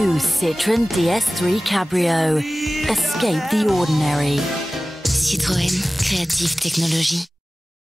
New Citroën DS3 Cabrio. Escape the ordinary. Citroën, créative technology.